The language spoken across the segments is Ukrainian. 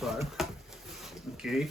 Так. Окей.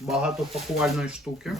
Багато пакувальної штуки.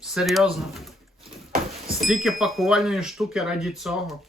Серйозно. Стільки пакувальної штуки раді цього.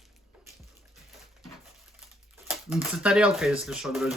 Ну, Це тарілка, якщо що, друзі.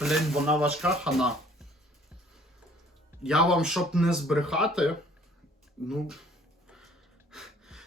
Блін, вона важка хана. Я вам, щоб не збрехати, ну.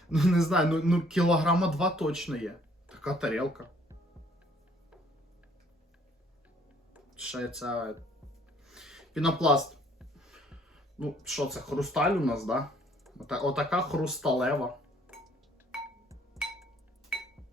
Ну, не знаю, ну, ну кілограма два точно є. Така тарілка. Ще ця. Пінопласт. Ну, що це, хрусталь у нас, да? Ота, отака хрусталева.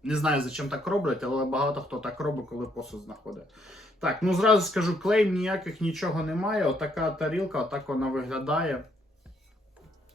Не знаю, зачем так роблять, але багато хто так робить, коли посуд знаходить. Так, ну зразу скажу, клейм ніяких нічого немає. Отака тарілка, отак вона виглядає.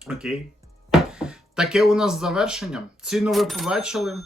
Окей. Таке у нас завершення. Ціну ви побачили.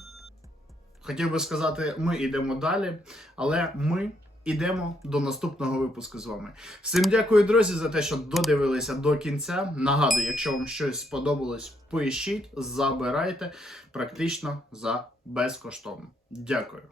Хотів би сказати, ми йдемо далі, але ми йдемо до наступного випуску з вами. Всім дякую, друзі, за те, що додивилися до кінця. Нагадую, якщо вам щось сподобалось, пишіть, забирайте практично за безкоштовно. Дякую.